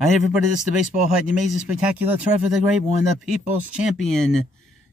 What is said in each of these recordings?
Hi, everybody. This is the Baseball Hut, the amazing, spectacular, Trevor the Great One, the People's Champion,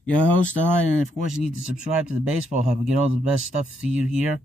your host. Uh, and of course, you need to subscribe to the Baseball Hut. We get all the best stuff for you here.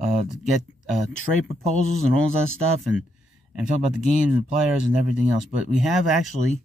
Uh, get uh, trade proposals and all that stuff, and and talk about the games and players and everything else. But we have actually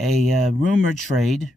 a uh, rumored trade.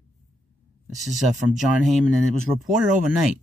This is uh, from Jon Heyman, and it was reported overnight.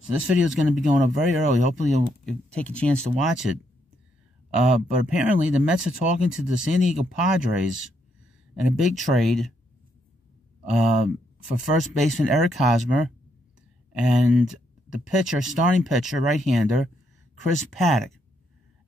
So this video is going to be going up very early. Hopefully, you'll, you'll take a chance to watch it. Uh, but apparently, the Mets are talking to the San Diego Padres in a big trade um, for first baseman Eric Hosmer and the pitcher, starting pitcher, right hander, Chris Paddack.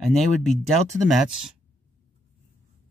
And they would be dealt to the Mets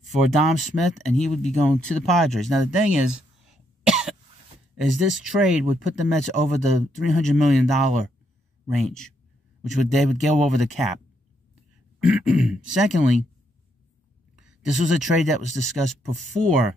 for Dom Smith, and he would be going to the Padres. Now, the thing is, is this trade would put the Mets over the $300 million range, which would they would go over the cap. Secondly, this was a trade that was discussed before.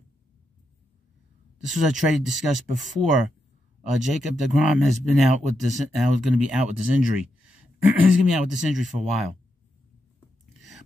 This was a trade discussed before uh, Jacob DeGrom has been out with this. Uh, was going to be out with this injury. He's going to be out with this injury for a while.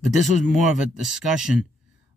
But this was more of a discussion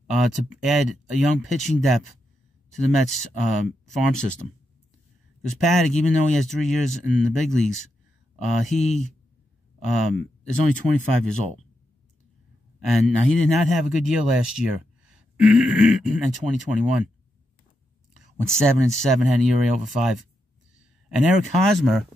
uh, to add a young pitching depth to the Mets um, farm system. Because Paddack, even though he has three years in the big leagues, uh, he um, is only 25 years old. And now he did not have a good year last year in 2021. Went 7 and 7, had an ERA over 5. And Eric Hosmer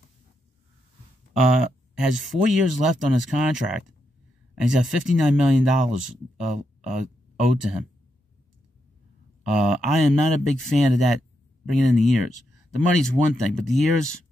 uh, has four years left on his contract, and he's got $59 million uh, uh, owed to him. Uh, I am not a big fan of that, bringing in the years. The money's one thing, but the years,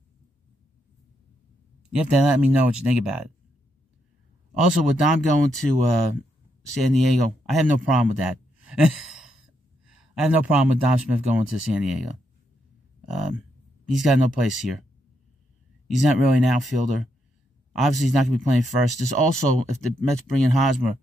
you have to let me know what you think about it. Also, with Dom going to uh, San Diego, I have no problem with that. I have no problem with Dom Smith going to San Diego. Um, he's got no place here. He's not really an outfielder. Obviously, he's not going to be playing first. There's also, if the Mets bring in Hosmer,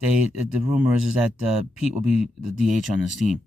they the rumor is, is that uh, Pete will be the DH on this team.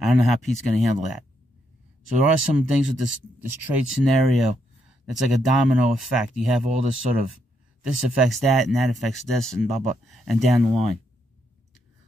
I don't know how Pete's going to handle that. So there are some things with this this trade scenario that's like a domino effect. You have all this sort of this affects that and that affects this and blah blah and down the line.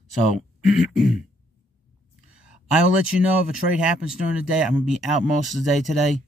So I will let you know if a trade happens during the day. I'm gonna be out most of the day today.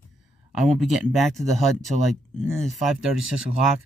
I won't be getting back to the hut until like eh, 5 6 o'clock.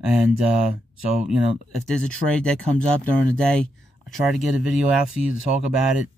And uh, so, you know, if there's a trade that comes up during the day, I'll try to get a video out for you to talk about it.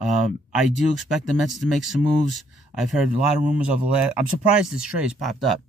Um, I do expect the Mets to make some moves. I've heard a lot of rumors of the last. I'm surprised this trade has popped up.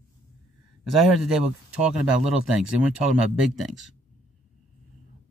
Because I heard that they were talking about little things. They weren't talking about big things.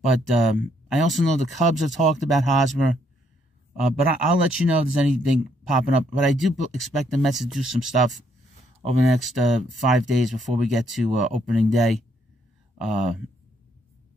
But um, I also know the Cubs have talked about Hosmer. Uh, but I, will let you know if there's anything popping up. But I do expect the Mets to do some stuff over the next uh, five days before we get to uh, opening day. Uh,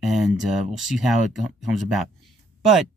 and uh, we'll see how it comes about. But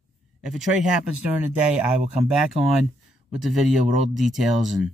if a trade happens during the day, I will come back on with the video with all the details and,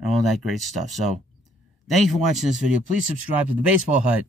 and all that great stuff. So, thank you for watching this video. Please subscribe to the Baseball Hut.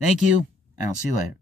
Thank you, and I'll see you later.